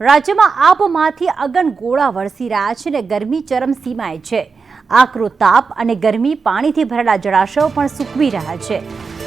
રાજ્યમાં આબમાંથી અગન ગોળા વરસી રહ્યા છે અને ગરમી ચરમસીમાએ છે. આકરો તાપ અને ગરમી પાણીથી ભરેલા જળાશયો પણ સૂકવી રહ્યા છે.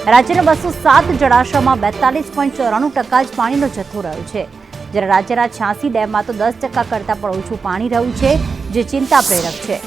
રાજ્યના બસો સાત જળાશયોમાં બેતાલીસ પોઈન્ટ ચોરાણું ટકા જ પાણીનો જથ્થો રહ્યો છે. જ્યારે રાજ્યના છ્યાસી ડેમમાં તો દસ ટકા કરતાં પણ ઓછું પાણી રહ્યું છે, જે ચિંતા પ્રેરક છે.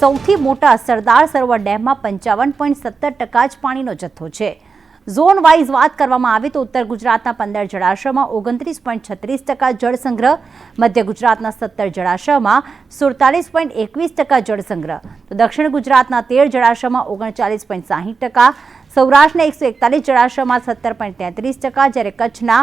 સૌથી મોટા સરદાર સરોવર ડેમમાં પંચાવન પોઈન્ટ સત્તર ટકા જ પાણીનો જથ્થો છે. ઝોન વાઇઝ વાત કરવામાં આવે તો ઉત્તર ગુજરાતના પંદર જળાશયમાં ઓગણત્રીસ પોઈન્ટ છત્રીસ ટકા જળ સંગ્રહ મધ્ય ગુજરાતના સત્તર જળાશયમાં સુડતાલીસ પોઈન્ટ એકવીસ ટકા જળ સંગ્રહ તો દક્ષિણ ગુજરાતના તેર જળાશયમાં ઓગણચાલીસ પોઈન્ટ સાહીઠ ટકા, સૌરાષ્ટ્રના એકસો એકતાલીસ જળાશયમાં સત્તર પોઈન્ટ તેત્રીસ ટકા, જ્યારે કચ્છના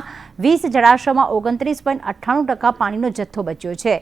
વીસ જળાશયમાં ઓગણત્રીસ પોઈન્ટ અઠ્ઠાણું ટકા પાણીનો જથ્થો બચ્યો છે.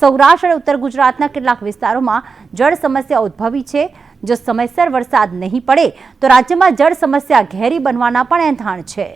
સૌરાષ્ટ્ર અને ઉત્તર ગુજરાતના કેટલાક વિસ્તારોમાં જળ સમસ્યા ઉદ્ભવી છે. જો સમયસર વરસાદ નહીં પડે તો રાજ્યમાં જળ સમસ્યા ઘેરી બનવાના પણ એંધાણ છે.